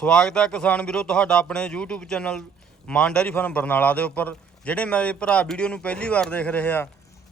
ਸਵਾਗਤ ਹੈ ਕਿਸਾਨ ਵੀਰੋ, ਤੁਹਾਡਾ ਆਪਣੇ YouTube channel Maan farm Barnala ਦੇ ਉੱਪਰ, ਜਿਹੜੇ ਮੇਰੇ ਭਰਾ ਵੀਡੀਓ ਨੂੰ ਪਹਿਲੀ ਵਾਰ ਦੇਖ ਰਹੇ ਆ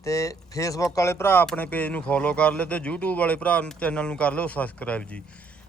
ਤੇ Facebook ਵਾਲੇ ਭਰਾ ਆਪਣੇ ਪੇਜ ਨੂੰ ਫੋਲੋ ਕਰ ਲਿਓ ਤੇ YouTube ਵਾਲੇ ਭਰਾ ਚੈਨਲ ਨੂੰ ਕਰ ਲਿਓ ਸਬਸਕ੍ਰਾਈਬ ਜੀ।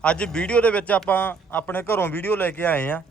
ਅੱਜ ਵੀਡੀਓ ਦੇ ਵਿੱਚ ਆਪਾਂ ਆਪਣੇ ਘਰੋਂ ਵੀਡੀਓ ਲੈ ਕੇ ਆਏ ਆ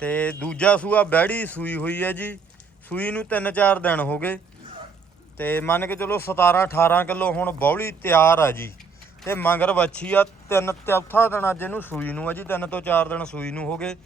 ਤੇ ਦੂਜਾ ਸੂਆ ਬੈੜੀ ਸੂਈ ਹੋਈ ਹੈ ਜੀ। ਸੂਈ ਨੂੰ 3-4 ਦਿਨ ਹੋ ਗਏ ਤੇ ਮੰਨ ਕੇ ਚਲੋ 17 18 ਕਿਲੋ ਹੁਣ ਬੌਲੀ ਤਿਆਰ ਆ ਜੀ। ਤੇ ਮਗਰ ਵੱਛੀ ਆ, ਤਿੰਨ ਚੌਥਾ ਦਿਨ ਅੱਜ ਇਹਨੂੰ ਸੂਈ ਨੂੰ ਆ ਜੀ, ਤਿੰਨ ਤੋਂ ਚਾਰ ਦਿਨ ਸੂਈ ਨੂੰ ਹੋ ਗਏ।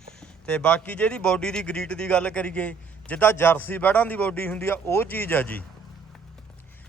ਤੇ ਬਾਕੀ ਜਿਹੜੀ ਬੋਡੀ ਦੀ ਗਰੀਟ ਦੀ ਗੱਲ ਕਰੀਏ, ਜਿੱਦਾਂ ਜਰਸੀ ਬੈੜਾਂ ਦੀ ਬੋਡੀ ਹੁੰਦੀ ਆ, ਉਹ ਚੀਜ਼ ਆ ਜੀ।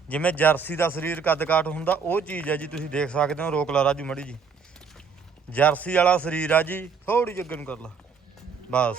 ਜਿਵੇਂ ਜਰਸੀ ਦਾ ਸਰੀਰ ਕੱਦ ਕਾਠ ਹੁੰਦਾ, ਉਹ ਚੀਜ਼ ਆ ਜੀ, ਤੁਸੀਂ ਦੇਖ ਸਕਦੇ ਹੋ, ਰੋਕ ਲਾ ਰਾਜੂ ਮੜੀ ਜੀ। ਜਰਸੀ ਵਾਲਾ ਸਰੀਰ ਆ ਜੀ ਥੋੜੀ ਜੱਗੇ ਨੂੰ ਕਰ ਲਾ, ਬਸ।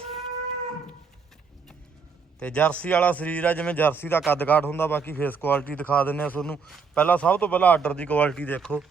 ਤੇ ਜਰਸੀ ਵਾਲਾ ਸਰੀਰ ਆ, ਜਿਵੇਂ ਜਰਸੀ ਦਾ ਕੱਦ ਕਾਠ ਹੁੰਦਾ, ਬਾਕੀ ਫੇਸ ਕੁਆਲਿਟੀ ਦਿਖਾ ਦਿੰਨੇ ਆ ਤੁਹਾਨੂੰ। ਪਹਿਲਾਂ ਸਭ ਤੋਂ ਪਹਿਲਾਂ ਆਰਡਰ ਦੀ ਕੁਆਲਿਟੀ ਦੇਖੋ।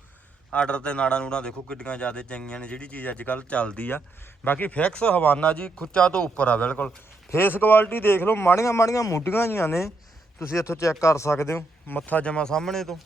ਆਰਡਰ ਤੇ ਨਾੜਾਂ ਨੂੜਾਂ ਦੇਖੋ ਕਿੱਡੀਆਂ ਜ਼ਿਆਦਾ ਚੰਗੀਆਂ ਨੇ, ਜਿਹੜੀ ਚੀਜ਼ ਅੱਜ ਕੱਲ ਚੱਲਦੀ ਆ। ਬਾਕੀ ਫਿਕਸ ਹਵਾਨਾ ਜੀ, ਖੁੱਚਾ ਤੋਂ ਉੱਪਰ ਆ ਬਿਲਕੁਲ। ਫੇਸ ਕੁਆਲਿਟੀ ਦੇਖ ਲਓ, ਮਾੜੀਆਂ ਮਾੜੀਆਂ ਮੁੱਢੀਆਂ ਜੀਆਂ ਨੇ। ਤੁਸੀਂ ਇੱਥੋਂ ਚੈੱਕ ਕਰ ਸਕਦੇ ਹੋ, ਮੱਥਾ ਜਮਾ ਸਾਹਮਣੇ ਤੋਂ।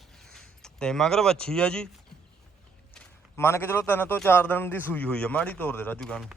ਤੇ ਮਗਰ ਵੱਛੀ ਆ ਜੀ। ਮੰਨ ਕੇ ਚਲੋ ਤਿੰਨ ਤੋਂ ਚਾਰ ਦਿਨ ਦੀ ਸੂਈ ਹੋਈ ਆ, ਮਾੜੀ ਤੋਰ ਦੇ ਰਾਜੂ ਨੂੰ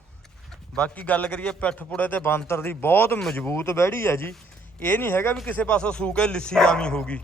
ਬਾਕੀ ਗੱਲ ਕਰੀਏ, ਪਿੱਠ ਪੁੜੇ ਤੇ ਬਾਂਤਰ ਦੀ ਬਹੁਤ ਮਜ਼ਬੂਤ ਬਹਿੜੀ ਆ ਜੀ। ਇਹ ਨਹੀਂ ਹੈਗਾ ਵੀ ਕਿਸੇ ਪਾਸੋਂ ਸੂ ਕੇ ਲਿੱਸੀ ਲਾਮੀ ਹੋਗੀ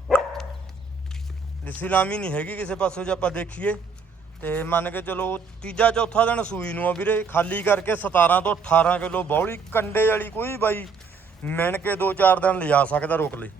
ਲਿੱਸੀ ਲਾਮੀ ਨਹੀਂ ਹੈਗੀ ਕਿਸੇ ਪਾਸੋਂ ਜੇ ਆਪਾਂ ਦੇਖੀਏ। ਤੇ ਮੰਨ ਕੇ ਚਲੋ ਤੀਜਾ ਚੌਥਾ ਦਿਨ ਸੂਈ ਨੂੰ ਆ ਵੀਰੇ, ਖਾਲੀ ਕਰਕੇ 17 ਤੋਂ 18 ਕਿਲੋ ਬੌਲੀ ਕੰਡੇ ਵਾਲੀ ਕੋਈ ਬਾਈ, ਮਿਣ ਕੇ 2-4 ਦਿਨ ਲਿਜਾ ਸਕਦਾ ਰੋਕ ਲਈ।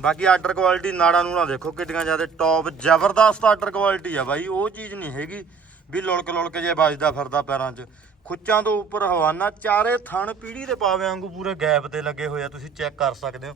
ਬਾਕੀ ਆਰਡਰ ਕੁਆਲਿਟੀ ਨਾੜਾ ਨੂੰ ਦੇਖੋ ਕਿੱਡੀਆਂ ਜ਼ਿਆਦਾ ਟੌਪ ਜ਼ਬਰਦਸਤ ਆਰਡਰ ਕੁਆਲਿਟੀ ਆ ਬਾਈ, ਉਹ ਚੀਜ਼ ਨਹੀਂ ਹੈਗੀ ਵੀ ਲੁਲਕ ਲੁਲਕ ਜੇ ਵੱਜਦਾ ਫਿਰਦਾ ਪੈਰਾਂ 'ਚ। ਖੁੱਚਾਂ ਤੋਂ ਉੱਪਰ ਹਵਾਨਾ, ਚਾਰੇ ਥਣ ਪੀੜੀ ਦੇ ਪਾਵੇ ਵਾਂਗੂ ਪੂਰੇ ਗੈਪ ਤੇ ਲੱਗੇ ਹੋਏ ਆ, ਤੁਸੀਂ ਚੈੱਕ ਕਰ ਸਕਦੇ ਹੋ।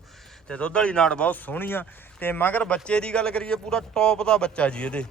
ਤੇ ਦੁੱਧ ਵਾਲੀ ਨਾੜ ਬਹੁਤ ਸੋਹਣੀ ਆ। ਤੇ ਮਗਰ ਬੱਚੇ ਦੀ ਗੱਲ ਕਰੀਏ, ਪੂਰਾ ਟੌਪ ਦਾ ਬੱਚਾ ਜੀ ਇਹਦੇ।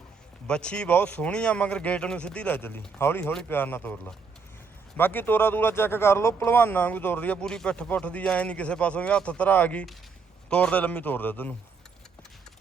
ਬੱਚੀ ਬਹੁਤ ਸੋਹਣੀ ਆ, ਮਗਰ ਗੇਟ ਨੂੰ ਸਿੱਧੀ ਲੈ ਚੱਲੀ। ਹੌਲੀ ਹੌਲੀ ਪਿਆਰ ਨਾਲ ਤੋਰ ਲਾ। ਬਾਕੀ ਤੋਰਾ ਤੂਰਾ ਚੈੱਕ ਕਰ ਲਓ, ਭਲਵਾਨਾਂ ਵਾਂਗੂ ਰਹੀ ਆ, ਪੂਰੀ ਪਿੱਠ ਪੁੱਠ ਦੀ ਐ ਨਹੀਂ ਕਿਸੇ ਪਾਸੋਂ ਵੀ ਹੱਥ ਧਰਾ ਗਈ। ਤੋਰ ਦੇ ਲੰਮੀ, ਤੋਰ ਦੇ ਤੈਨੂੰ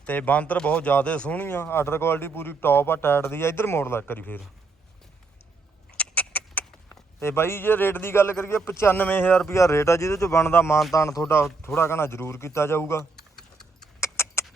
ਤੇ ਬਾਂਦਰ ਬਹੁਤ ਜ਼ਿਆਦਾ ਸੋਹਣੀ ਆ ਆਰਡਰ ਕੁਆਲਿਟੀ ਪੂਰੀ ਟੌਪ ਆ ਟਾਇਟ ਦੀ ਆ, ਇੱਧਰ ਮੋੜ ਲੈ ਕਰੀ ਫੇਰ। ਤੇ ਬਾਈ ਜੇ ਰੇਟ ਦੀ ਗੱਲ ਕਰੀਏ 95000 ਰੁਪਿਆ ਰੇਟ ਆ, ਜਿਹਦੇ ਚ ਬਣਦਾ ਮਾਨਤਾਨ ਤੁਹਾਡਾ ਥੋੜਾ ਘਣਾ ਜ਼ਰੂਰ ਕੀਤਾ ਜਾਊਗਾ।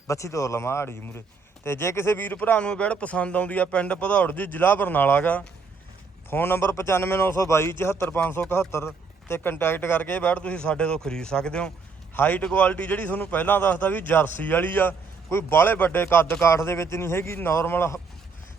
ਬੱਚੀ ਤੋਰ ਲਵਾਂ ਮਾੜੀ ਮੂਰੇ ਤੇ ਜੇ ਕਿਸੇ ਵੀਰ ਭਰਾ ਨੂੰ ਇਹ ਬੈੜ ਪਸੰਦ ਆਉਂਦੀ ਆ, ਪਿੰਡ ਭਦੌੜ ਜੀ, ਜ਼ਿਲ੍ਹਾ ਬਰਨਾਲਾ ਗਾ। ਫੋਨ ਨੰਬਰ 9592275571 ਤੇ ਕੰਟੈਕਟ ਕਰਕੇ ਇਹ ਬੈੜ ਤੁਸੀਂ ਸਾਡੇ ਤੋਂ ਖਰੀਦ ਸਕਦੇ ਹੋ। ਹਾਈਟ ਕੁਆਲਿਟੀ ਜਿਹੜੀ ਤੁਹਾਨੂੰ ਪਹਿਲਾਂ ਦੱਸਦਾ ਵੀ ਜਰਸੀ ਵਾਲੀ ਆ, ਕੋਈ ਬਾਹਲੇ ਵੱਡੇ ਕੱਦ ਕਾਠ ਦੇ ਵਿੱਚ ਨਹੀਂ ਹੈਗੀ ਨਾਰਮਲ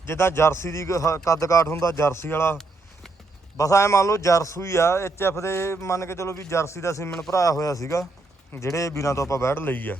ਜਿੱਦਾਂ ਜਰਸੀ ਦੀ ਹ- ਕੱਦ ਕਾਠ ਹੁੰਦਾ, ਜਰਸੀ ਵਾਲਾ ਬਸ ਐ ਮੰਨ ਲਓ ਜਰਸੂਈ ਆ ਐਚਐਫ ਦੇ ਮੰਨ ਕੇ ਚਲੋ ਵੀ ਜਰਸੀ ਦਾ ਸੀਮਨ ਭਰਾਇਆ ਹੋਇਆ ਸੀਗਾ, ਜਿਹੜੇ ਵੀਰਾਂ ਤੋਂ ਆਪਾਂ ਬੈਠ ਲਈ ਆ।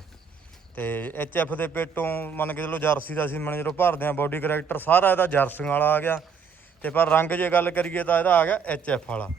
ਤੇ ਐਚਐਫ ਦੇ ਪੇਟੋਂ ਮੰਨ ਕੇ ਚਲੋ ਜਰਸੀ ਦਾ ਸੀਮਨ ਜਦੋਂ ਭਰਦੇ ਆ ਬਾਡੀ ਕਰੈਕਟਰ ਸਾਰਾ ਇਹਦਾ ਜਰਸੀਆਂ ਵਾਲਾ ਆ ਗਿਆ। ਤੇ ਪਰ ਰੰਗ ਜੇ ਗੱਲ ਕਰੀਏ ਤਾਂ ਇਹਦਾ ਆ ਗਿਆ ਐਚਐਫ ਵਾਲਾ।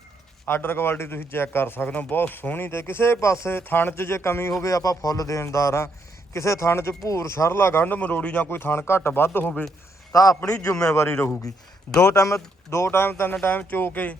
ਆਰਡਰ ਕੁਆਲਿਟੀ ਤੁਸੀਂ ਚੈੱਕ ਕਰ ਸਕਦੇ ਹੋ, ਬਹੁਤ ਸੋਹਣੀ ਤੇ ਕਿਸੇ ਪਾਸੇ ਥਣ 'ਚ ਜੇ ਕਮੀ ਹੋਵੇ ਆਪਾਂ ਫੁੱਲ ਦੇਣਦਾਰ ਆ। ਕਿਸੇ ਥਣ 'ਚ ਭੂਰ ਛੜਲਾ ਗੰਢ, ਮਰੋੜੀ ਜਾਂ ਕੋਈ ਥਣ ਘੱਟ ਵੱਧ ਹੋਵੇ ਤਾਂ ਆਪਣੀ ਜ਼ਿੰਮੇਵਾਰੀ ਰਹੂਗੀ। ਦੋ ਟਾਈਮ ਦੋ ਟਾਈਮ ਤਿੰਨ ਟਾਈਮ ਚੋ ਕੇ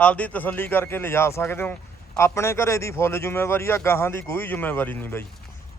ਆਪਦੀ ਤਸੱਲੀ ਕਰਕੇ ਲਿਜਾ ਸਕਦੇ ਹੋ। ਆਪਣੇ ਘਰੇ ਦੀ ਫੁੱਲ ਜ਼ਿੰਮੇਵਾਰੀ ਆ, ਗਾਹਾਂ ਦੀ ਕੋਈ ਜ਼ਿੰਮੇਵਾਰੀ ਨਹੀਂ ਬਾਈ।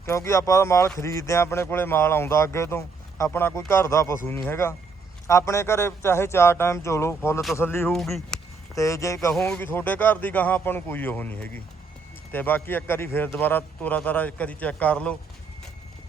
ਕਿਉਂਕਿ ਆਪਾਂ ਮਾਲ ਖਰੀਦਦੇ ਆ ਆਪਣੇ ਕੋਲੇ ਮਾਲ ਆਉਂਦਾ ਅੱਗੇ ਤੋਂ। ਆਪਣਾ ਕੋਈ ਘਰ ਦਾ ਪਸ਼ੂ ਨਹੀਂ ਹੈਗਾ। ਆਪਣੇ ਘਰੇ ਚਾਹੇ ਚਾਰ ਟਾਈਮ ਚੋਲੋ ਫੁੱਲ ਤਸੱਲੀ ਹੋਊਗੀ। ਤੇ ਜੇ ਕਹੋ ਵੀ ਤੁਹਾਡੇ ਘਰ ਦੀ ਗਾਹਾਂ ਆਪਾਂ ਨੂੰ ਕੋਈ ਉਹ ਨਹੀਂ ਹੈਗੀ। ਤੇ ਬਾਕੀ ਇੱਕ ਵਾਰੀ ਫੇਰ ਦੁਬਾਰਾ ਤੋਰਾ ਤਾਰਾ ਇੱਕ ਵਾਰੀ ਚੈੱਕ ਕਰ ਲਓ।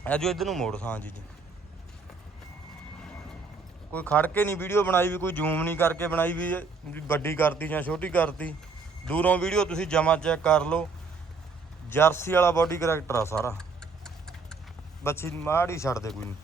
ਐਜੋ ਇਧਰ ਨੂੰ ਮੋੜ ਸਾਂ ਜੀ ਜੀ। ਕੋਈ ਖੜ ਕੇ ਨਹੀਂ ਵੀਡੀਓ ਬਣਾਈ ਵੀ, ਕੋਈ ਜ਼ੂਮ ਨਹੀਂ ਕਰਕੇ ਬਣਾਈ ਵੀ ਵੱਡੀ ਕਰਤੀ ਜਾਂ ਛੋਟੀ ਕਰਤੀ। ਦੂਰੋਂ ਵੀਡੀਓ ਤੁਸੀਂ ਜਮਾ ਚੈੱਕ ਕਰ ਲਓ। ਜਰਸੀ ਵਾਲਾ ਬਾਡੀ ਕਰੈਕਟਰ ਆ ਸਾਰਾ। ਬੱਚੀ ਮਾੜੀ ਛੱਡ ਦੇ ਕੋਈ ਨਹੀਂ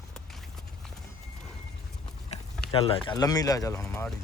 ਚੱਲ ਲੈ, ਚੱਲ ਲੰਮੀ ਲੈ, ਚੱਲ ਹੁਣ ਮਾੜੀ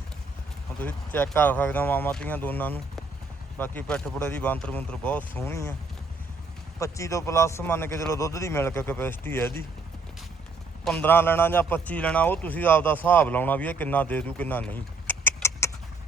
ਹੁਣ ਤੁਸੀਂ ਚੈੱਕ ਕਰ ਸਕਦੇ ਹੋ ਮਾਮਾ ਧੀਆਂ ਦੋਨਾਂ ਨੂੰ। ਬਾਕੀ ਪਿੱਠ ਪੁੜੇ ਦੀ ਬਾਂਤਰ ਬੁੰਤਰ ਬਹੁਤ ਸੋਹਣੀ ਆ। 25 ਤੋਂ ਪਲੱਸ ਮੰਨ ਕੇ ਚਲੋ ਦੁੱਧ ਦੀ ਮਿਲਕ ਕੈਪੈਸਿਟੀ ਹੈ ਇਹਦੀ। 15 ਲੈਣਾ ਜਾਂ 25 ਲੈਣਾ ਉਹ ਤੁਸੀਂ ਆਪਦਾ ਹਿਸਾਬ ਲਾਉਣਾ ਵੀ ਇਹ ਕਿੰਨਾ ਦੇ ਦੂ ਕਿੰਨਾ ਨਹੀਂ।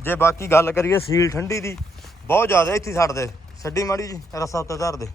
ਜੇ ਬਾਕੀ ਗੱਲ ਕਰੀਏ ਸੀਲ ਠੰਡੀ ਦੀ ਬਹੁਤ ਜ਼ਿਆਦਾ ਇੱਥੇ ਛੱਡ ਦੇ ਛੱਡੀ ਮਾੜੀ ਜੀ ਰਸਾ ਉੱਤੇ ਧਰ ਦੇ।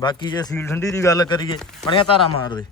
ਬਾਕੀ ਜੇ ਸੀਲ ਠੰਡੀ ਦੀ ਗੱਲ ਕਰੀਏ ਬੜੀਆਂ ਧਾਰਾਂ ਮਾਰ ਦੇ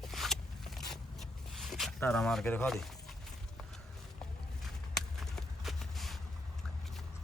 ਧਾਰਾਂ ਮਾਰ ਕੇ ਦਿਖਾ ਦੇ।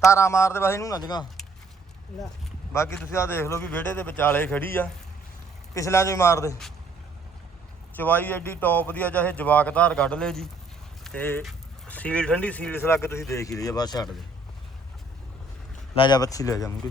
ਧਾਰਾਂ ਮਾਰ ਦੇ ਬਸ ਇਹਨੂੰ ਨਾ ਜਗਾ। ਬਾਕੀ ਤੁਸੀਂ ਆ ਦੇਖ ਲਓ ਵੀ ਵਿਹੜੇ ਦੇ ਵਿਚਾਲੇ ਖੜੀ ਆ। ਪਿਛਲਾ ਜੋ ਮਾਰ ਦੇ ਚਵਾਈ ਐਡੀ ਟੌਪ ਦੀ ਆ, ਚਾਹੇ ਜਵਾਕ ਧਾਰ ਕੱਢ ਲੈ ਜੀ। ਤੇ ਸੀਲ, ਠੰਡੀ ਸੀਲ ਕੇ ਤੁਸੀਂ ਦੇਖ ਹੀ ਲਈ ਬਸ ਛੱਡ ਦੇ। ਲੈ ਜਾ ਬੱਚੀ, ਲੈ ਜਾ ਮੂਰੇ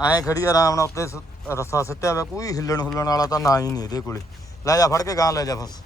ਐਂ ਖੜੀ ਆਰਾਮ ਨਾਲ ਉੱਤੇ ਸ- ਰੱਸਾ ਸਿੱਟਿਆ ਹੋਇਆ, ਕੋਈ ਹਿੱਲਣ ਹੁੱਲਣ ਵਾਲਾ ਤਾਂ ਨਾ ਹੀ ਨਹੀਂ ਇਹਦੇ ਕੋਲੇ। ਲੈ ਜਾ, ਫੜ ਕੇ ਗਾਂ ਲੈ ਜਾ ਬਸ।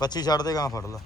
ਬੱਚੀ, ਛੱਡ ਦੇ ਗਾਂ ਫੜ ਲਾ।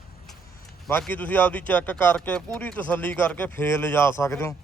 ਬਾਕੀ ਤੁਸੀਂ ਆਪਦੀ ਚੈੱਕ ਕਰਕੇ, ਪੂਰੀ ਤਸੱਲੀ ਕਰਕੇ ਫੇਰ ਲਿਜਾ ਸਕਦੇ ਹੋ।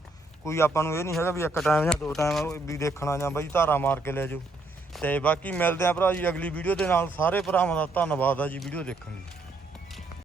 ਕੋਈ ਆਪਾਂ ਨੂੰ ਇਹ ਨਹੀਂ ਹੈਗਾ ਵੀ ਇੱਕ ਟਾਈਮ ਜਾਂ ਦੋ ਟਾਈਮ ਵੀ ਦੇਖਣਾ ਜਾਂ ਬਾਈ ਧਾਰਾ ਮਾਰ ਕੇ ਲੈ ਜਾਓ। ਤੇ ਬਾਕੀ ਮਿਲਦੇ ਆ ਭਰਾ ਜੀ ਅਗਲੀ ਵੀਡੀਓ ਦੇ ਨਾਲ। ਸਾਰੇ ਭਰਾਵਾਂ ਦਾ ਧੰਨਵਾਦ ਆ ਜੀ ਵੀਡੀਓ ਦੇਖਣ ਲਈ।